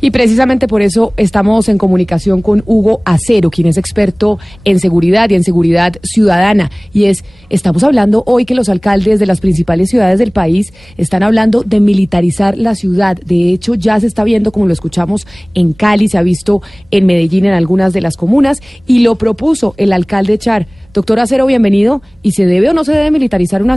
Y precisamente por eso estamos en comunicación con Hugo Acero, quien es experto en seguridad y en seguridad ciudadana. Y es, estamos hablando hoy que los alcaldes de las principales ciudades del país están hablando de militarizar la ciudad. De hecho, ya se está viendo, como lo escuchamos en Cali, se ha visto en Medellín, en algunas de las comunas, y lo propuso el alcalde Char. Doctor Acero, bienvenido. ¿Y se debe o no se debe militarizar una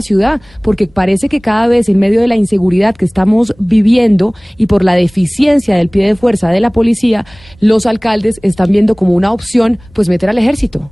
ciudad? Porque parece que cada vez en medio de la inseguridad que estamos viviendo y por la deficiencia del pie de fuerza de la policía, los alcaldes están viendo como una opción pues meter al ejército.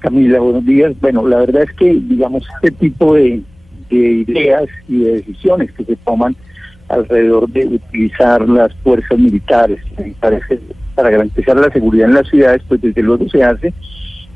Camila, buenos días. Bueno, la verdad es que, digamos, este tipo de, ideas y de decisiones que se toman alrededor de utilizar las fuerzas militares para garantizar la seguridad en las ciudades, pues desde luego se hace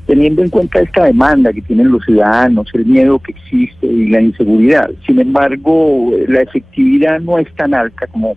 teniendo en cuenta esta demanda que tienen los ciudadanos, el miedo que existe y la inseguridad. Sin embargo, la efectividad no es tan alta como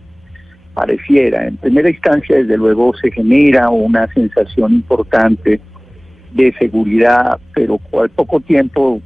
pareciera. En primera instancia, desde luego, se genera una sensación importante de seguridad, pero al poco tiempo,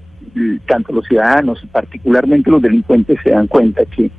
tanto los ciudadanos y particularmente los delincuentes se dan cuenta que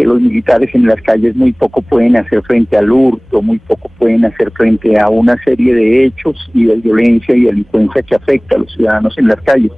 que los militares en las calles muy poco pueden hacer frente al hurto, muy poco pueden hacer frente a una serie de hechos y de violencia y delincuencia que afecta a los ciudadanos en las calles.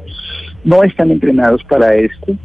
No están entrenados para esto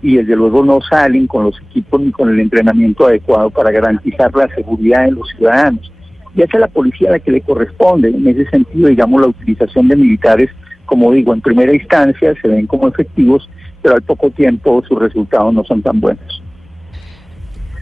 y desde luego no salen con los equipos ni con el entrenamiento adecuado para garantizar la seguridad de los ciudadanos. Y es a la policía la que le corresponde. En ese sentido, digamos, la utilización de militares, como digo, en primera instancia se ven como efectivos, pero al poco tiempo sus resultados no son tan buenos.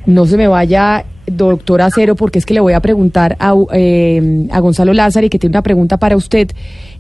No se me vaya, doctor Acero, porque es que le voy a preguntar a, eh, a Gonzalo Lázaro y que tiene una pregunta para usted.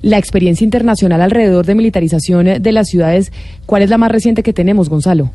La experiencia internacional alrededor de militarización de las ciudades, ¿cuál es la más reciente que tenemos, Gonzalo?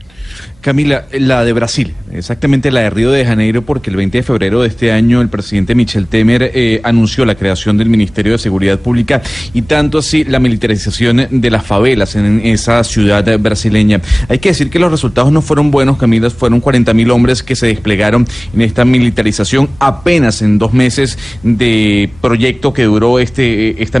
Camila, la de Brasil, exactamente la de Río de Janeiro, porque el 20 de febrero de este año el presidente Michel Temer eh, anunció la creación del Ministerio de Seguridad Pública y tanto así la militarización de las favelas en esa ciudad brasileña. Hay que decir que los resultados no fueron buenos, Camila, fueron 40 mil hombres que se desplegaron en esta militarización apenas en dos meses de proyecto que duró este esta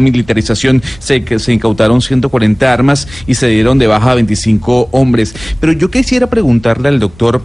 militarización. Se, se incautaron 140 armas y se dieron de baja a 25 hombres. Pero yo quisiera preguntar preguntarle al doctor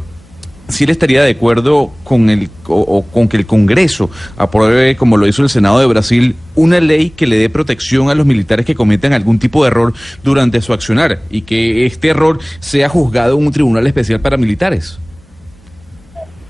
si él estaría de acuerdo con el o, con que el Congreso apruebe, como lo hizo el Senado de Brasil, una ley que le dé protección a los militares que cometan algún tipo de error durante su accionar y que este error sea juzgado en un tribunal especial para militares.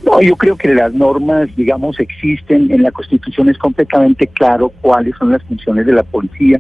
No, yo creo que las normas, digamos, existen. En la Constitución es completamente claro cuáles son las funciones de la policía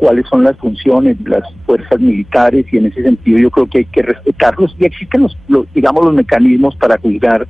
cuáles son las funciones de las fuerzas militares y en ese sentido yo creo que hay que respetarlos. Y existen los, digamos los mecanismos para juzgar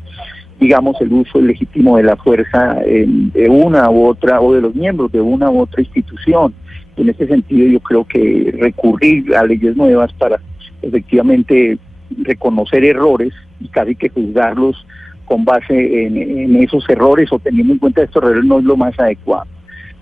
digamos el uso legítimo de la fuerza de una u otra o de los miembros de una u otra institución. En ese sentido yo creo que recurrir a leyes nuevas para efectivamente reconocer errores y casi que juzgarlos con base en esos errores o teniendo en cuenta estos errores no es lo más adecuado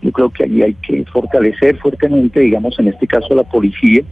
yo creo que allí hay que fortalecer fuertemente, digamos, en este caso la policía.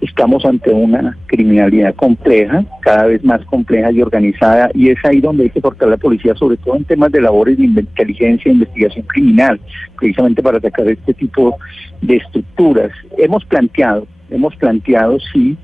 Estamos ante una criminalidad compleja, cada vez más compleja y organizada, y es ahí donde hay que fortalecer la policía, sobre todo en temas de labores de inteligencia e investigación criminal, precisamente para atacar este tipo de estructuras. Hemos planteado, hemos planteado, sí,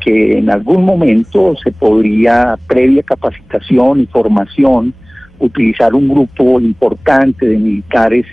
que en algún momento se podría, previa capacitación y formación, utilizar un grupo importante de militares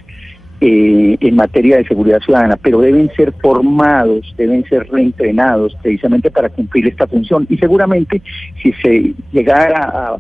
eh, en materia de seguridad ciudadana, pero deben ser formados, deben ser reentrenados precisamente para cumplir esta función. Y seguramente si se llegara a,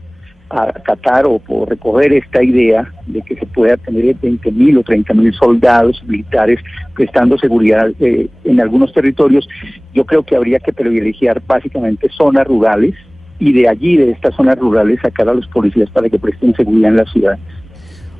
acatar o, recoger esta idea de que se pueda tener 20 mil o 30 mil soldados militares prestando seguridad eh, en algunos territorios, yo creo que habría que privilegiar básicamente zonas rurales y de allí, de estas zonas rurales, sacar a los policías para que presten seguridad en la ciudad.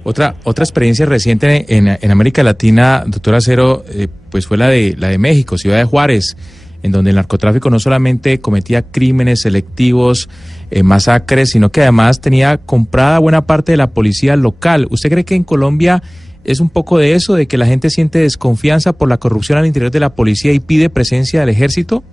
Otra, otra experiencia reciente en, en América Latina, doctor Acero, eh, pues fue la de, la de México, Ciudad de Juárez. en donde el narcotráfico no solamente cometía crímenes selectivos, eh, masacres, sino que además tenía comprada buena parte de la policía local. ¿Usted cree que en Colombia es un poco de eso, de que la gente siente desconfianza por la corrupción al interior de la policía y pide presencia del ejército?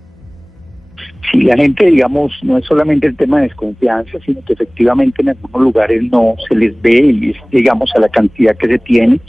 Sí, la gente, digamos, no es solamente el tema de desconfianza, sino que efectivamente en algunos lugares no se les ve digamos, a la cantidad que se tiene.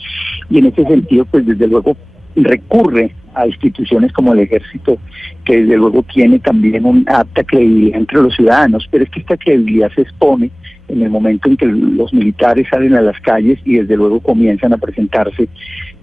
Y en ese sentido, pues desde luego recurre a instituciones como el ejército, que desde luego tiene también una alta credibilidad entre los ciudadanos, pero es que esta credibilidad se expone en el momento en que los militares salen a las calles y desde luego comienzan a presentarse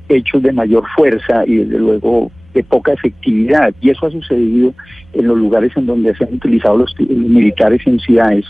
hechos de mayor fuerza y desde luego de poca efectividad. Y eso ha sucedido en los lugares en donde se han utilizado los, los militares en ciudades.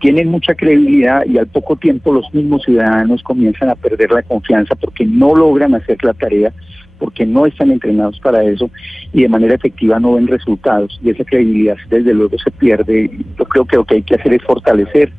Tienen mucha credibilidad y al poco tiempo los mismos ciudadanos comienzan a perder la confianza porque no logran hacer la tarea porque no están entrenados para eso y de manera efectiva no ven resultados y esa credibilidad desde luego se pierde. Yo creo que lo que hay que hacer es fortalecer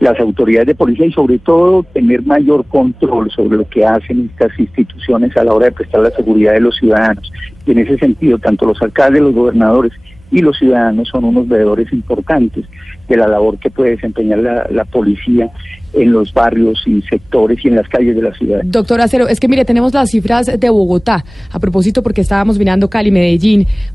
las autoridades de policía y sobre todo tener mayor control sobre lo que hacen estas instituciones a la hora de prestar la seguridad de los ciudadanos. Y en ese sentido, tanto los alcaldes, los gobernadores y los ciudadanos son unos veedores importantes de la labor que puede desempeñar la, policía en los barrios y sectores y en las calles de la ciudad. Doctor Acero, es que mire, tenemos las cifras de Bogotá, a propósito porque estábamos mirando Cali, Medellín,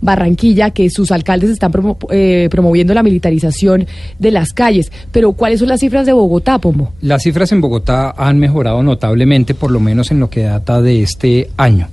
Barranquilla, que sus alcaldes están eh, promoviendo la militarización de las calles, pero ¿cuáles son las cifras de Bogotá, Pomo? Las cifras en Bogotá han mejorado notablemente, por lo menos en lo que data de este año.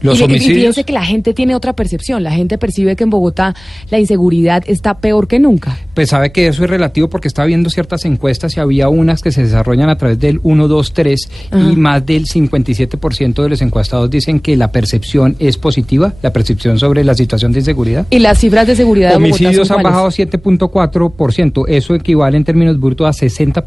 Los y, homicidios... que la gente tiene otra percepción. La gente percibe que en Bogotá la inseguridad está peor que nunca. Pues sabe que eso es relativo porque está viendo ciertas encuestas y había unas que se desarrollan a través del 1, 2, 3 y más del 57% de los encuestados dicen que la percepción es positiva, la percepción sobre la situación de inseguridad. ¿Y las cifras de seguridad Homicidios de Bogotá han bajado 7.4%. Eso equivale en términos brutos a 60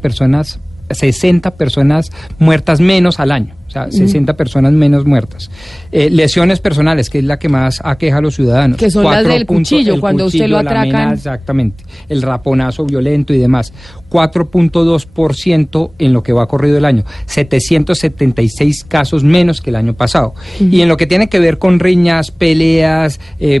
personas 60 personas muertas menos al año sea, 60 personas menos muertas. Eh, lesiones personales, que es la que más aqueja a los ciudadanos. Que son las del cuchillo, cuando usted lo atracan. exactamente, el raponazo violento y demás. 4.2% en lo que va corrido el año, 776 casos menos que el año pasado. Y en lo que tiene que ver con riñas, peleas, eh,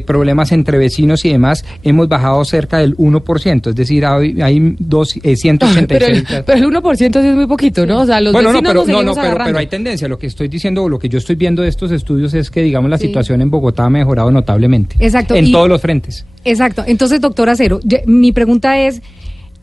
problemas entre vecinos y demás, hemos bajado cerca del 1%, es decir, hay, hay dos, eh, 186. Pero el, pero el 1% es muy poquito, ¿no? O sea, los bueno, no, pero, no, no, pero hay tendencia lo que estoy diciendo, lo que yo estoy viendo de estos estudios es que, digamos, la situación en Bogotá ha mejorado notablemente. Exacto. En todos los frentes. Exacto. Entonces, doctor Acero, mi pregunta es,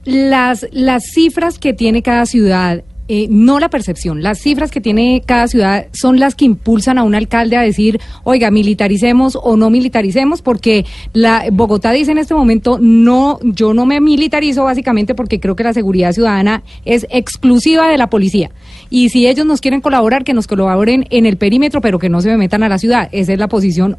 las, las cifras que tiene cada ciudad eh, no la percepción. Las cifras que tiene cada ciudad son las que impulsan a un alcalde a decir, oiga, militaricemos o no militaricemos, porque la Bogotá dice en este momento, no, yo no me militarizo básicamente porque creo que la seguridad ciudadana es exclusiva de la policía. Y si ellos nos quieren colaborar, que nos colaboren en el perímetro, pero que no se me metan a la ciudad. Esa es la posición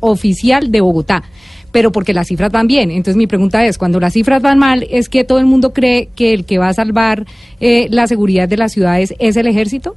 oficial de Bogotá pero porque las cifras van bien. Entonces mi pregunta es, cuando las cifras van mal, ¿es que todo el mundo cree que el que va a salvar eh, la seguridad de las ciudades es el ejército?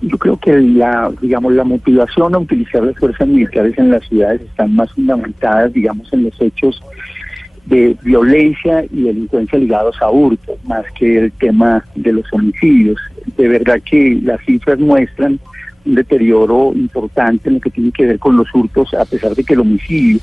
Yo creo que la, digamos, la motivación a utilizar las fuerzas militares en las ciudades están más fundamentadas, digamos, en los hechos de violencia y delincuencia ligados a hurto, más que el tema de los homicidios. De verdad que las cifras muestran un deterioro importante en lo que tiene que ver con los hurtos, a pesar de que el homicidio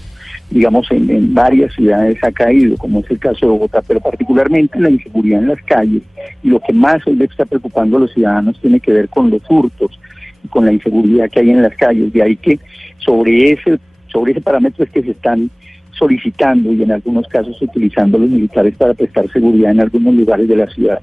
digamos, en, varias ciudades ha caído, como es el caso de Bogotá, pero particularmente la inseguridad en las calles. Y lo que más hoy le está preocupando a los ciudadanos tiene que ver con los hurtos y con la inseguridad que hay en las calles. De ahí que sobre ese, sobre ese parámetro es que se están solicitando y en algunos casos utilizando los militares para prestar seguridad en algunos lugares de la ciudad.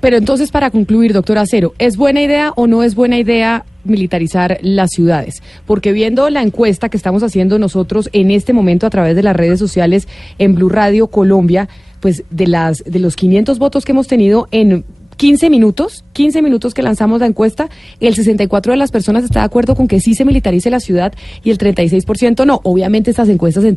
Pero entonces, para concluir, doctor Acero, ¿es buena idea o no es buena idea militarizar las ciudades? Porque viendo la encuesta que estamos haciendo nosotros en este momento a través de las redes sociales en Blue Radio Colombia, pues de las de los 500 votos que hemos tenido en 15 minutos, 15 minutos que lanzamos la encuesta, el 64 de las personas está de acuerdo con que sí se militarice la ciudad y el 36% no. Obviamente estas encuestas en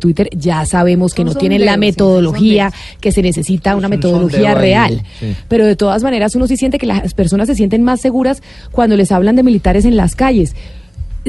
Twitter ya sabemos que no tienen la metodología, que se necesita una metodología real. Pero de todas maneras uno sí siente que las personas se sienten más seguras cuando les hablan de militares en las calles.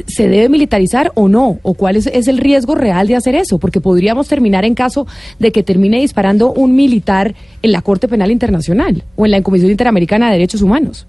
¿Se debe militarizar o no? ¿O cuál es, el riesgo real de hacer eso? Porque podríamos terminar en caso de que termine disparando un militar en la Corte Penal Internacional o en la Comisión Interamericana de Derechos Humanos.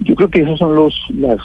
Yo creo que esos son los,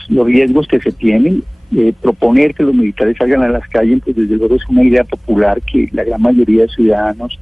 los riesgos que se tienen. Eh, proponer que los militares salgan a las calles, pues desde luego es una idea popular que la gran mayoría de ciudadanos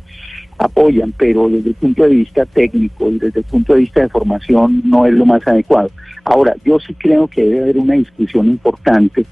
apoyan, pero desde el punto de vista técnico y desde el punto de vista de formación no es lo más adecuado. Ahora, yo sí creo que debe haber una discusión importante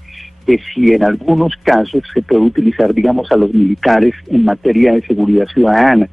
de si en algunos casos se puede utilizar, digamos, a los militares en materia de seguridad ciudadana.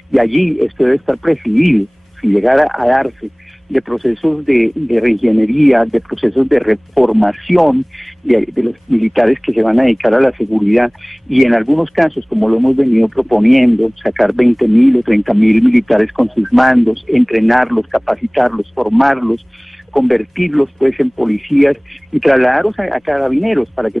Y allí esto debe estar presidido, si llegara a darse de procesos de, de reingeniería, de procesos de reformación de, los militares que se van a dedicar a la seguridad y en algunos casos, como lo hemos venido proponiendo, sacar 20 mil o 30 mil militares con sus mandos, entrenarlos, capacitarlos, formarlos, convertirlos pues en policías y trasladarlos a, a carabineros para que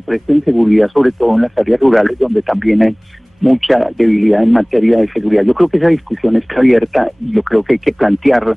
presten seguridad, sobre todo en las áreas rurales donde también hay mucha debilidad en materia de seguridad. Yo creo que esa discusión está abierta y yo creo que hay que plantearla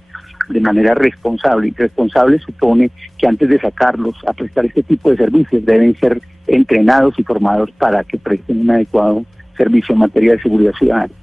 de manera responsable. Y responsable supone que antes de sacarlos a prestar este tipo de servicios deben ser entrenados y formados para que presten un adecuado servicio en materia de seguridad ciudadana.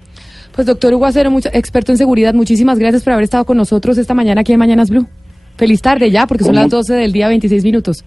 Pues doctor Hugo Acero, mucho, experto en seguridad, muchísimas gracias por haber estado con nosotros esta mañana aquí en Mañanas Blue. Feliz tarde ya, porque son las 12 del día, 26 minutos.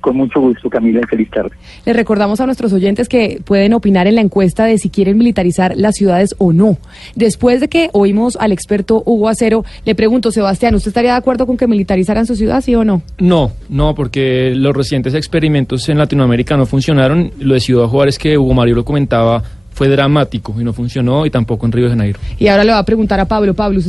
Con mucho gusto, Camila, y feliz tarde. Les recordamos a nuestros oyentes que pueden opinar en la encuesta de si quieren militarizar las ciudades o no. Después de que oímos al experto Hugo Acero, le pregunto, Sebastián, ¿usted estaría de acuerdo con que militarizaran su ciudad, sí o no? No, no, porque los recientes experimentos en Latinoamérica no funcionaron. Lo de Ciudad Juárez, que Hugo Mario lo comentaba, fue dramático y no funcionó, y tampoco en Río de Janeiro. Y ahora le va a preguntar a Pablo. Pablo, ¿usted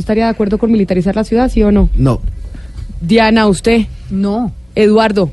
estaría de acuerdo con militarizar la ciudad, sí o no? No. Diana, ¿usted? No. Eduardo.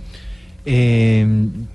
Eh,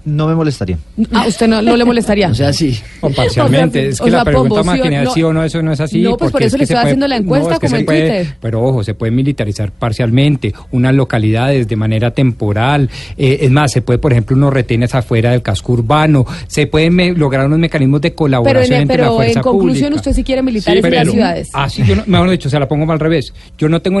no me molestaría. Ah, ¿usted no, no le molestaría? O sea, sí. O parcialmente. O sea, es o que sea, la pregunta sí o- máquina no. sí o no, eso no es así. No, pues por eso es le estoy puede- haciendo la encuesta, es que como en puede- Twitter. Pero ojo, se puede militarizar parcialmente unas localidades de manera temporal. eh, es más, se puede, por ejemplo, unos retenes afuera del casco urbano. Se pueden me- lograr unos mecanismos de Pero, colaboración en, entre la pero fuerza en conclusión, pública. usted sí quiere militarizar las pero- ciudades. Ah, sí, yo no, mejor dicho, se la pongo al revés. Yo no tengo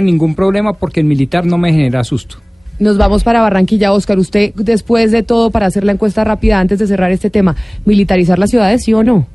ningún problema porque el militar no me genera susto. Nos vamos para Barranquilla, Oscar. Usted, después de todo, para hacer la encuesta rápida, antes de cerrar este tema, ¿militarizar las ciudades, sí o no?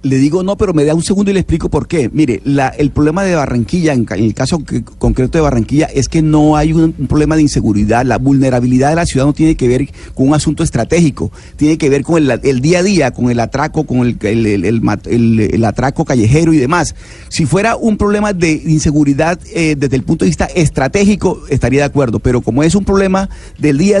Le digo no, pero me da un segundo y le explico por qué. Mire, la, el problema de Barranquilla, en, el caso que- concreto de Barranquilla, es que no hay un, problema de inseguridad. La vulnerabilidad de la ciudad no tiene que ver con un asunto estratégico, tiene que ver con el, el día a día, con el atraco, con el, el- el atraco callejero y demás. Si fuera un problema de inseguridad eh, desde el punto de vista estratégico, estaría de acuerdo, pero como es un problema del día a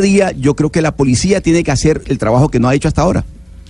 día, yo creo que la policía tiene que hacer el trabajo que no ha hecho hasta ahora.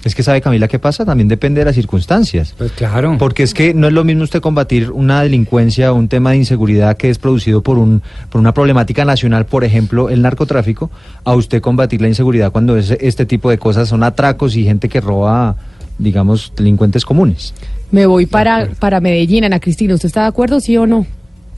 Es que sabe Camila qué pasa, también depende de las circunstancias. Pues claro. Porque es que no es lo mismo usted combatir una delincuencia o un tema de inseguridad que es producido por un por una problemática nacional, por ejemplo, el narcotráfico, a usted combatir la inseguridad cuando es este tipo de cosas son atracos y gente que roba, digamos, delincuentes comunes. Me voy para, para Medellín, Ana Cristina. ¿Usted está de acuerdo, sí o no?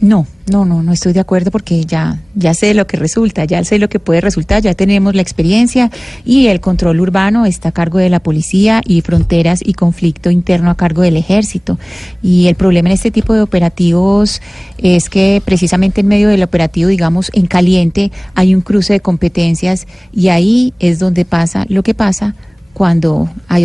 No, no, no, no estoy de acuerdo porque ya, ya sé lo que resulta, ya sé lo que puede resultar, ya tenemos la experiencia y el control urbano está a cargo de la policía y fronteras y conflicto interno a cargo del ejército. Y el problema en este tipo de operativos es que precisamente en medio del operativo, digamos, en caliente, hay un cruce de competencias y ahí es donde pasa lo que pasa cuando hay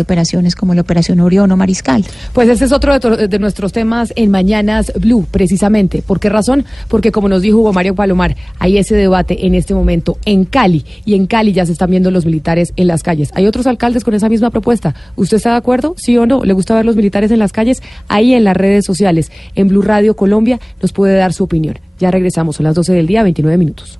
operaciones como la Operación Orión o Mariscal. Pues ese es otro de, nuestros temas en Mañanas Blue, precisamente. ¿Por qué razón? Porque como nos dijo Hugo Mario Palomar, hay ese debate en este momento en Cali, y en Cali ya se están viendo los militares en las calles. Hay otros alcaldes con esa misma propuesta. ¿Usted está de acuerdo? ¿Sí o no? ¿Le gusta ver los militares en las calles? Ahí en las redes sociales, en Blue Radio Colombia, nos puede dar su opinión. Ya regresamos, son las 12 del día, 29 minutos.